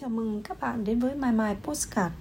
Chào mừng các bạn đến với My My Postcard.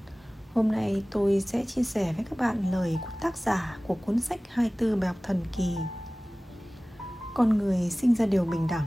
Hôm nay tôi sẽ chia sẻ với các bạn lời của tác giả của cuốn sách 24 bài học thần kỳ Con người sinh ra đều bình đẳng.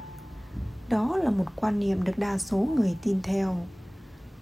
Đó là một quan niệm được đa số người tin theo.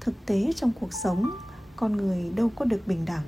Thực tế trong cuộc sống, con người đâu có được bình đẳng.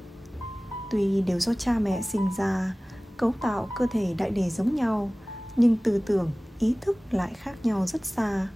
Tuy đều do cha mẹ sinh ra, cấu tạo cơ thể đại đề giống nhau Nhưng tư tưởng, ý thức lại khác nhau rất xa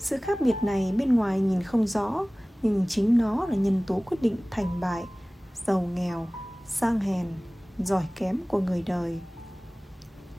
sự khác biệt này bên ngoài nhìn không rõ, nhưng chính nó là nhân tố quyết định thành bại, giàu nghèo, sang hèn, giỏi kém của người đời.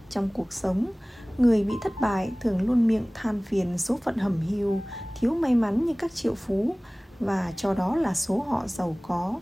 Trong cuộc sống, người bị thất bại thường luôn miệng than phiền số phận hầm hiu thiếu may mắn như các triệu phú, và cho đó là số họ giàu có.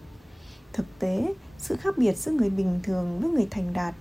Thực tế, sự khác biệt giữa người bình thường với người thành đạt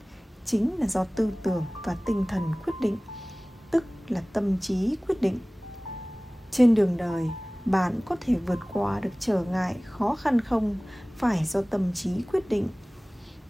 chính là do tư tưởng và tinh thần quyết định, tức là tâm trí quyết định trên đường đời, bạn có thể vượt qua được trở ngại, khó khăn không? Phải do tâm trí quyết định.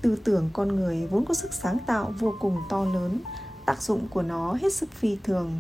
Tư tưởng con người vốn có sức sáng tạo vô cùng to lớn, tác dụng của nó hết sức phi thường.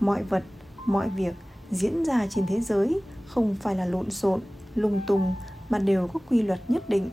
Mọi vật, mọi việc diễn ra trên thế giới không phải là lộn xộn, lung tung mà đều có quy luật nhất định.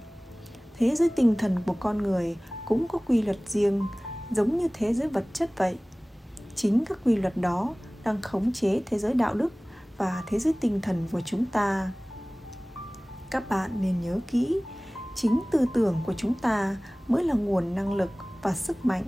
Thế giới tinh thần của con người cũng có quy luật riêng, giống như thế giới vật chất vậy. Chính các quy luật đó đang khống chế thế giới đạo đức và thế giới tinh thần của chúng ta. Các bạn nên nhớ kỹ, chính tư tưởng của chúng ta mới là nguồn năng lực và sức mạnh.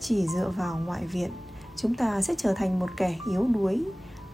Chỉ dựa vào ngoại viện, chúng ta sẽ trở thành một kẻ yếu đuối.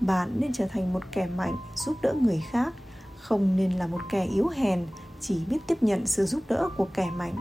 Bạn nên trở thành một kẻ mạnh giúp đỡ người khác, không nên là một kẻ yếu hèn chỉ biết tiếp nhận sự giúp đỡ của kẻ mạnh.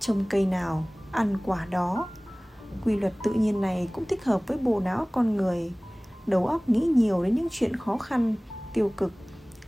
Trồng cây nào, ăn quả đó quy luật tự nhiên này cũng thích hợp với bộ não con người. Đầu óc nghĩ nhiều đến những chuyện khó khăn, tiêu cực,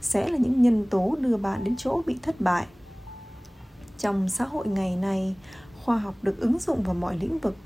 sẽ là những nhân tố đưa bạn đến chỗ bị thất bại. Trong xã hội ngày nay, khoa học được ứng dụng vào mọi lĩnh vực.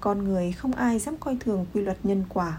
Con người không ai dám coi thường quy luật nhân quả.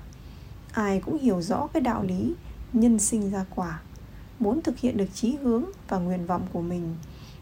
Ai cũng hiểu rõ cái đạo lý nhân sinh ra quả. Muốn thực hiện được chí hướng và nguyện vọng của mình,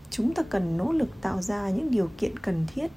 chúng ta cần nỗ lực tạo ra những điều kiện cần thiết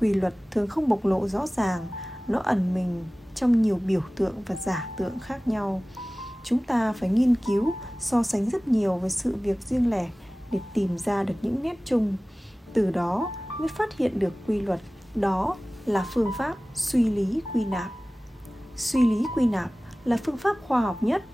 quy luật thường không bộc lộ rõ ràng, nó ẩn mình trong nhiều biểu tượng và giả tượng khác nhau. Chúng ta phải nghiên cứu, so sánh rất nhiều với sự việc riêng lẻ để tìm ra được những nét chung. Từ đó mới phát hiện được quy luật, đó là phương pháp suy lý quy nạp. Suy lý quy nạp là phương pháp khoa học nhất.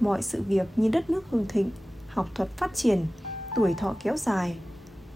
Mọi sự việc như đất nước hưng thịnh, học thuật phát triển, tuổi thọ kéo dài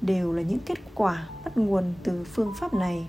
đều là những kết quả bắt nguồn từ phương pháp này.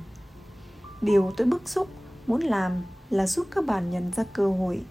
Điều tôi bức xúc, muốn làm là giúp các bạn nhận ra cơ hội,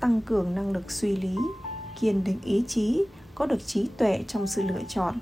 tăng cường năng lực suy lý, kiên định ý chí, có được trí tuệ trong sự lựa chọn,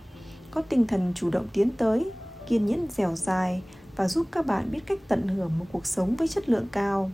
có tinh thần chủ động tiến tới, kiên nhẫn dẻo dài và giúp các bạn biết cách tận hưởng một cuộc sống với chất lượng cao.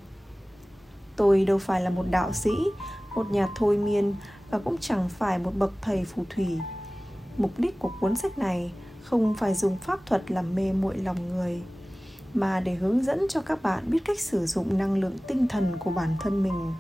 Tôi đâu phải là một đạo sĩ, một nhà thôi miên và cũng chẳng phải một bậc thầy phù thủy. Mục đích của cuốn sách này không phải dùng pháp thuật làm mê muội lòng người, mà để hướng dẫn cho các bạn biết cách sử dụng năng lượng tinh thần của bản thân mình.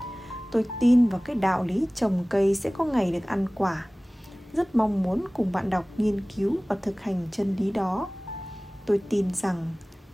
Tôi tin vào cái đạo lý trồng cây sẽ có ngày được ăn quả. Rất mong muốn cùng bạn đọc nghiên cứu và thực hành chân lý đó. Tôi tin rằng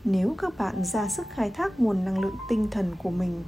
nếu các bạn ra sức khai thác nguồn năng lượng tinh thần của mình,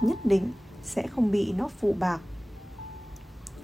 nhất định sẽ không bị nó phụ bạc.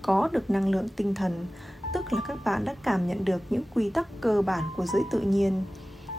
Có được năng lượng tinh thần tức là các bạn đã cảm nhận được những quy tắc cơ bản của giới tự nhiên,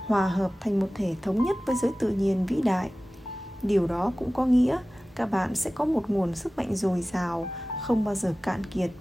hòa hợp thành một thể thống nhất với giới tự nhiên vĩ đại. Điều đó cũng có nghĩa các bạn sẽ có một nguồn sức mạnh dồi dào, không bao giờ cạn kiệt,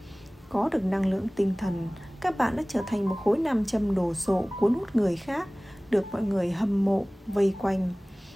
có được năng lượng tinh thần. Các bạn đã trở thành một khối nam châm đồ sộ cuốn hút người khác, được mọi người hâm mộ, vây quanh.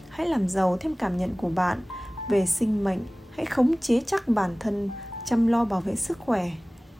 Hãy làm giàu thêm cảm nhận của bạn về sinh mệnh, hãy khống chế chắc bản thân, chăm lo bảo vệ sức khỏe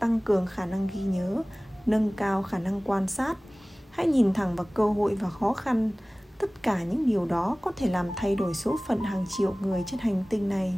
tăng cường khả năng ghi nhớ, nâng cao khả năng quan sát. Hãy nhìn thẳng vào cơ hội và khó khăn. Tất cả những điều đó có thể làm thay đổi số phận hàng triệu người trên hành tinh này.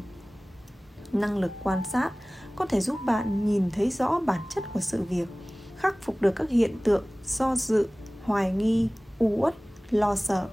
Năng lực quan sát có thể giúp bạn nhìn thấy rõ bản chất của sự việc, khắc phục được các hiện tượng do dự, hoài nghi, u uất, lo sợ.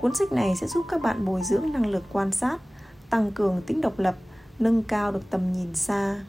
Cuốn sách này sẽ giúp các bạn bồi dưỡng năng lực quan sát, tăng cường tính độc lập, nâng cao được tầm nhìn xa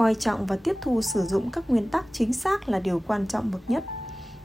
coi trọng và tiếp thu sử dụng các nguyên tắc chính xác là điều quan trọng bậc nhất.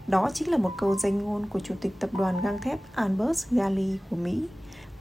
Đó chính là một câu danh ngôn của chủ tịch tập đoàn gang thép Albert Gali của Mỹ,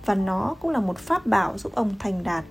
và nó cũng là một pháp bảo giúp ông thành đạt.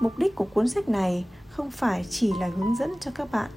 Mục đích của cuốn sách này không phải chỉ là hướng dẫn cho các bạn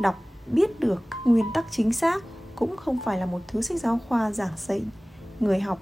đọc biết được các nguyên tắc chính xác, cũng không phải là một thứ sách giáo khoa giảng dạy người học,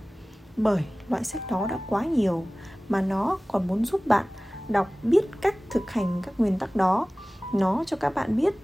bởi loại sách đó đã quá nhiều mà nó còn muốn giúp bạn đọc, biết cách thực hành các nguyên tắc đó. Nó cho các bạn biết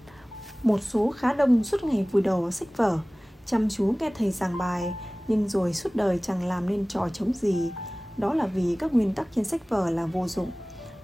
một số khá đông suốt ngày vùi đầu vào sách vở, chăm chú nghe thầy giảng bài, nhưng rồi suốt đời chẳng làm nên trò chống gì. Đó là vì các nguyên tắc trên sách vở là vô dụng.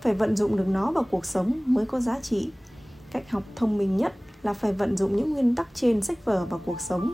Phải vận dụng được nó vào cuộc sống mới có giá trị. Cách học thông minh nhất là phải vận dụng những nguyên tắc trên sách vở vào cuộc sống.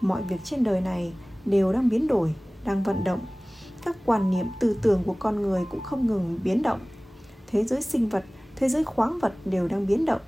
Mọi việc trên đời này đều đang biến đổi, đang vận động các quan niệm tư tưởng của con người cũng không ngừng biến động. Thế giới sinh vật, thế giới khoáng vật đều đang biến động.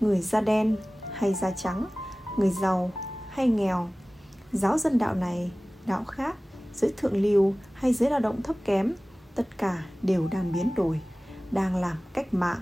Người da đen hay da trắng, người giàu hay nghèo. Giáo dân đạo này, đạo khác, giới thượng lưu hay giới lao động thấp kém, tất cả đều đang biến đổi, đang làm cách mạng,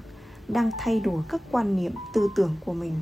đang thay đổi các quan niệm tư tưởng của mình.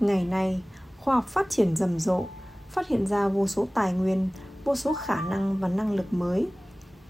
Ngày nay, khoa học phát triển rầm rộ, phát hiện ra vô số tài nguyên vô số khả năng và năng lực mới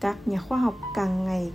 các nhà khoa học càng ngày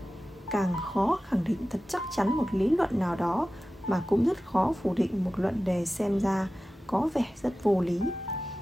càng khó khẳng định thật chắc chắn một lý luận nào đó mà cũng rất khó phủ định một luận đề xem ra có vẻ rất vô lý.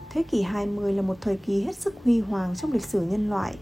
Thế kỷ 20 là một thời kỳ hết sức huy hoàng trong lịch sử nhân loại.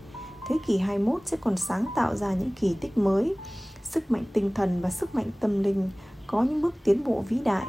Thế kỷ 21 sẽ còn sáng tạo ra những kỳ tích mới. Sức mạnh tinh thần và sức mạnh tâm linh có những bước tiến bộ vĩ đại.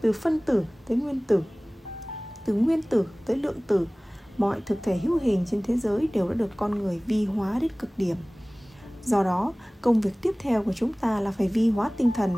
Từ phân tử tới nguyên tử, từ nguyên tử tới lượng tử, mọi thực thể hữu hình trên thế giới đều đã được con người vi hóa đến cực điểm. Do đó, công việc tiếp theo của chúng ta là phải vi hóa tinh thần,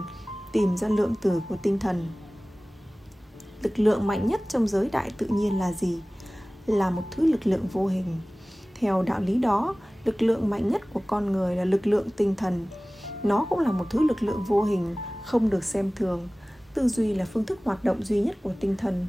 tìm ra lượng tử của tinh thần. Lực lượng mạnh nhất trong giới đại tự nhiên là gì? Là một thứ lực lượng vô hình. Theo đạo lý đó, lực lượng mạnh nhất của con người là lực lượng tinh thần. Nó cũng là một thứ lực lượng vô hình, không được xem thường. Tư duy là phương thức hoạt động duy nhất của tinh thần.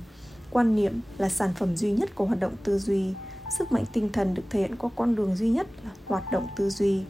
Quan niệm là sản phẩm duy nhất của hoạt động tư duy. Sức mạnh tinh thần được thể hiện qua con đường duy nhất là hoạt động tư duy.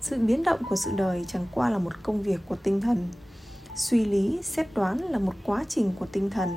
Sự biến động của sự đời chẳng qua là một công việc của tinh thần. Suy lý, xét đoán là một quá trình của tinh thần.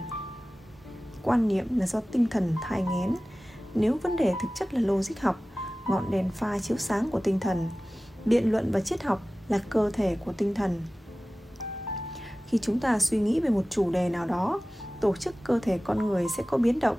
Quan niệm là do tinh thần thai nghén. Nếu vấn đề thực chất là logic học, ngọn đèn pha chiếu sáng của tinh thần, biện luận và triết học là cơ thể của tinh thần. Khi chúng ta suy nghĩ về một chủ đề nào đó tổ chức cơ thể con người sẽ có biến động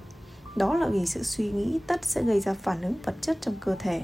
đó là vì sự suy nghĩ tất sẽ gây ra phản ứng vật chất trong cơ thể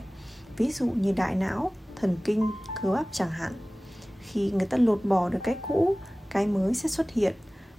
ví dụ như đại não thần kinh, cơ bắp chẳng hạn. Khi người ta lột bỏ được cái cũ, cái mới sẽ xuất hiện.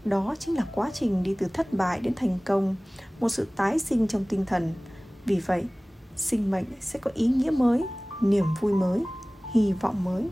Đó chính là quá trình đi từ thất bại đến thành công, một sự tái sinh trong tinh thần. Vì vậy, sinh mệnh sẽ có ý nghĩa mới, niềm vui mới, hy vọng mới.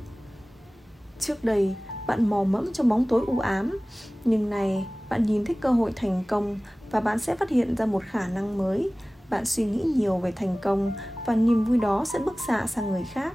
Trước đây, bạn mò mẫm trong bóng tối u ám, nhưng này bạn nhìn thấy cơ hội thành công và bạn sẽ phát hiện ra một khả năng mới. Bạn suy nghĩ nhiều về thành công và niềm vui đó sẽ bức xạ sang người khác.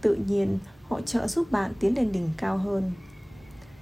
Tự nhiên, họ trợ giúp bạn tiến lên đỉnh cao hơn.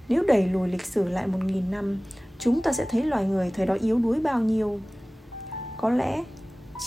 Nếu đẩy lùi lịch sử lại một nghìn năm, chúng ta sẽ thấy loài người thời đó yếu đuối bao nhiêu. Có lẽ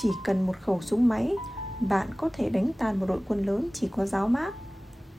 chỉ cần một khẩu súng máy, bạn có thể đánh tan một đội quân lớn chỉ có giáo mát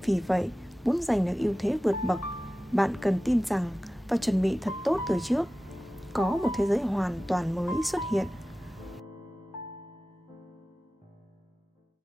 vì vậy, muốn giành được ưu thế vượt bậc, bạn cần tin rằng và chuẩn bị thật tốt từ trước. Có một thế giới hoàn toàn mới xuất hiện.